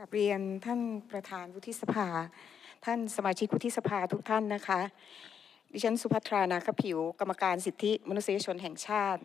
กราบเรียนท่านประธานวุฒิสภา ท่านสมาชิกวุฒิสภาทุกท่านนะคะ ดิฉันสุภัทรานาคผิว กรรมการสิทธิมนุษยชนแห่งชาติ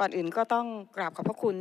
ก่อนอื่นก็ต้องกราบขอบพระคุณ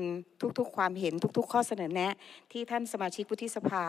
ทุกๆ ความเห็นทุกๆ ข้อเสนอแนะ ที่ท่านสมาชิกวุฒิสภา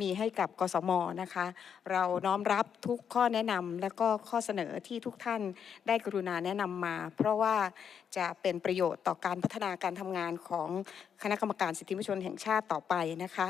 มีให้กับกสมนะคะ เราน้อมรับทุกข้อแนะนำและก็ข้อเสนอที่ทุกท่านได้กรุณาแนะนำมา เพราะว่าจะเป็นประโยชน์ต่อการพัฒนาการทำงานของคณะกรรมการสิทธิมนุษยชนแห่งชาติต่อไปนะคะ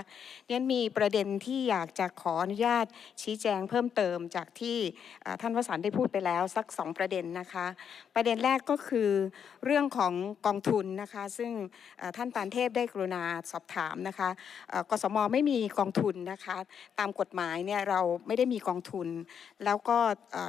ยันมีประเด็นที่อยากจะขออนุญาตชี้แจงเพิ่มเติมจากที่ท่านวสันต์ได้พูดไปแล้วสักสองประเด็นนะคะ ประเด็นแรกก็คือเรื่องของกองทุนนะคะซึ่งท่านปานเทพได้กรุณาสอบถามนะคะกสมไม่มีกองทุนนะคะตามกฎหมายเนี่ยเราไม่ได้มีกองทุน แล้วก็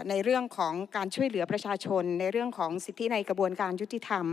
ในเรื่องของการช่วยเหลือประชาชน ในเรื่องของสิทธิในกระบวนการยุติธรรม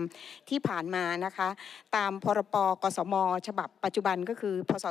ที่ผ่านมานะคะตามพรปกสม ฉบับปัจจุบันก็คือพศ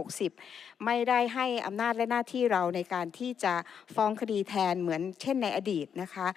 2560 ไม่ได้ให้อำนาจและหน้าที่เราในการที่จะฟ้องคดีแทนเหมือนเช่นในอดีตนะคะ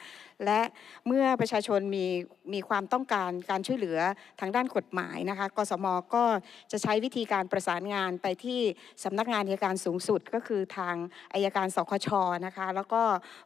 และเมื่อประชาชนมีมีความต้องการการช่วยเหลือทางด้านกฎหมายนะคะกสมก็จะใช้วิธีการประสานงานไปที่สำนักงานอัยการสูงสุด ก็คือทางอายการสคชนะคะแล้วก็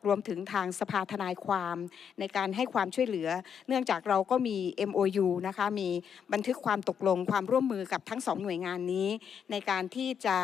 รวมถึงทางสภาทนายความในการให้ความช่วยเหลือ เนื่องจากเราก็มี MOU นะคะมีบันทึกความตกลงความร่วมมือกับทั้งสองหน่วยงานนี้ ในการที่จะ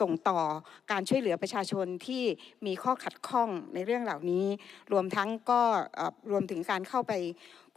ส่งต่อการช่วยเหลือประชาชนที่มีข้อขัดข้องในเรื่องเหล่านี้ รวมทั้งก็รวมถึงการเข้าไป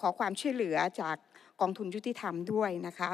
ขอความช่วยเหลือจากกองทุนยุติธรรมด้วยนะคะ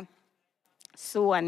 ส่วน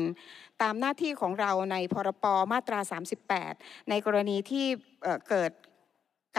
ตามหน้าที่ของเราในพรปมาตรา 38 ในกรณีที่เเกิด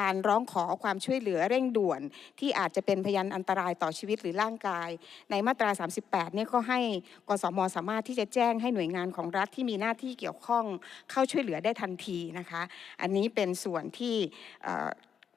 การร้องขอความช่วยเหลือเร่งด่วน ที่อาจจะเป็นพยานอันตรายต่อชีวิตหรือร่างกาย ในมาตรา 38เนี่ยก็ให้กสมสามารถที่จะแจ้งให้หน่วยงานของรัฐที่มีหน้าที่เกี่ยวข้องเข้าช่วยเหลือได้ทันทีนะคะ อันนี้เป็นส่วนที่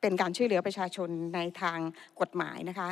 เป็นการช่วยเหลือประชาชนในทางกฎหมายนะคะ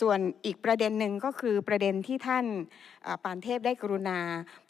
ส่วนอีกประเด็นหนึ่งก็คือประเด็นที่ท่านปานเทพได้กรุณา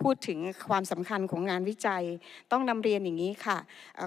พูดถึงความสำคัญของงานวิจัย ต้องนำเรียนอย่างนี้ค่ะ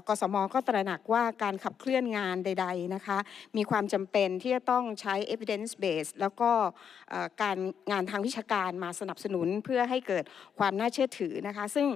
กสมก็ตระหนักว่าการขับเคลื่อนงานใด ๆนะคะ มีความจำเป็นที่จะต้องใช้ evidence base แล้วก็การงานทางวิชาการมาสนับสนุนเพื่อให้เกิดความน่าเชื่อถือนะคะ ซึ่ง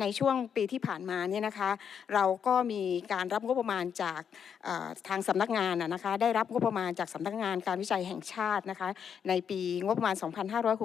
ในช่วงปีที่ผ่านมาเนี่ยนะคะ เราก็มีการรับงบประมาณจากเอ่อทางสำนักงานนะคะได้รับงบประมาณจากสำนักงานการวิจัยแห่งชาตินะคะในปีงบประมาณ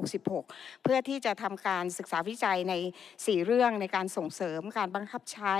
2566 เพื่อที่จะทำการศึกษาวิจัยใน 4 เรื่องในการส่งเสริมการบังคับใช้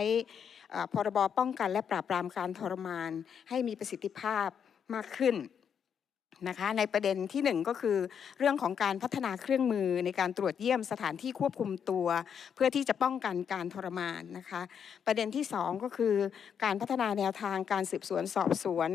พรบป้องกันและปราบปรามการทรมาน ให้มีประสิทธิภาพมากขึ้น นะคะในประเด็นที่หนึ่งก็คือ เรื่องของการพัฒนาเครื่องมือในการตรวจเยี่ยมสถานที่ควบคุมตัว เพื่อที่จะป้องกันการทรมานนะคะ ประเด็นที่สองก็คือ การพัฒนาแนวทางการสืบสวนสอบสวน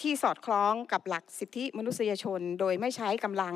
ที่สอดคล้องกับหลักสิทธิมนุษยชน โดยไม่ใช้กำลัง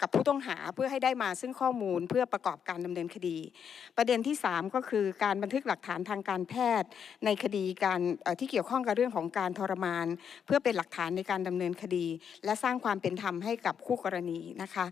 กับผู้ต้องหาเพื่อให้ได้มาซึ่งข้อมูลเพื่อประกอบการดำเนินคดี ประเด็นที่สามก็คือการบันทึกหลักฐานทางการแพทย์ในคดีการที่เกี่ยวข้องกับเรื่องของการทรมาน เพื่อเป็นหลักฐานในการดำเนินคดีและสร้างความเป็นธรรมให้กับคู่กรณีนะคะ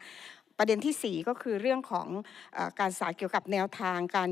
ประเด็นที่ 4 ก็คือเรื่องของอการศึกษาเกี่ยวกับแนวทางการ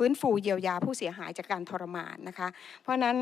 ฟื้นฟูเยียวยาผู้เสียหายจากการทรมานนะคะ เพราะฉะนั้น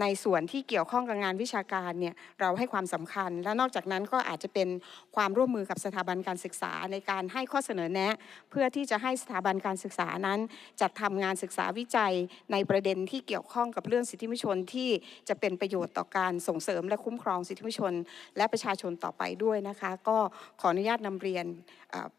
ในส่วนที่เกี่ยวข้องกับงานวิชาการเนี่ยเราให้ความสำคัญ และนอกจากนั้นก็อาจจะเป็นความร่วมมือกับสถาบันการศึกษาในการให้ข้อเสนอแนะ เพื่อที่จะให้สถาบันการศึกษานั้นจัดทำงานศึกษาวิจัยในประเด็นที่เกี่ยวข้องกับเรื่องสิทธิมนุษยชนที่จะเป็นประโยชน์ต่อการส่งเสริมและคุ้มครองสิทธิมนุษยชน และประชาชนต่อไปด้วยนะคะ ก็ขออนุญาตนำเรียน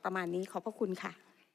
ประมาณนี้ขอบพระคุณค่ะ